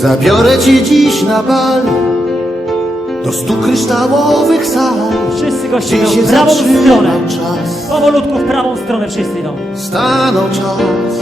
Zabiorę cię dziś na bal Do stu kryształowych sal. Wszyscy goście idą się w prawą stronę. czas. Powolutku w prawą stronę wszyscy idą. Stanął czas.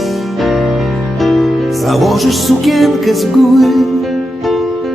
Założysz sukienkę z mgły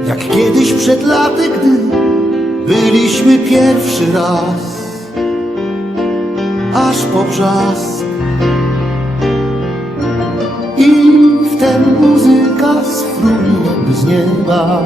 Jak kiedyś przed laty, gdy Byliśmy pierwszy raz. Aż po brzask I wtem muzyka jakby z nieba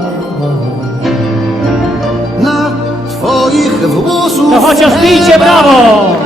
Na twoich włosów To chociaż bijcie brawo!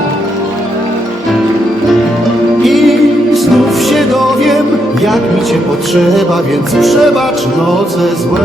I znów się dowiem, jak mi cię potrzeba, więc przebacz noce złe.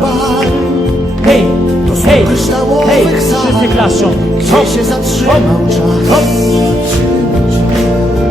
Bar, Hej, do hej, hej, wszyscy klaszczą. gdzie się zatrzymał czas. hop.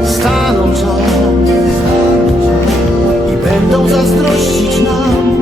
Staną czas i będą zazdrościć nam,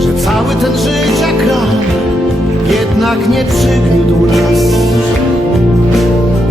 że cały ten życia kram jednak nie przygniótł nas,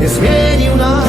nie zmienił nas.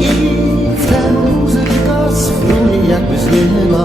I wtem muzyka sfrunie jakby z nieba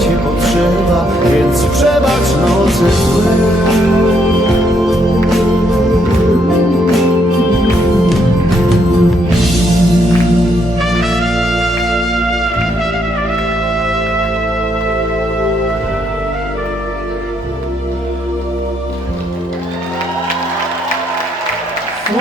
cię potrzeba, więc przebacz noce złe.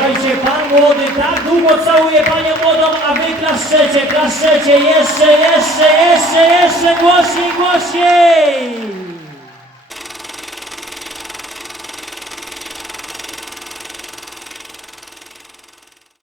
Słuchajcie, pan młody tak długo całuje panią młodą, a wy klaszczecie, klaszczecie, jeszcze, jeszcze, jeszcze, jeszcze, głośniej, głośniej!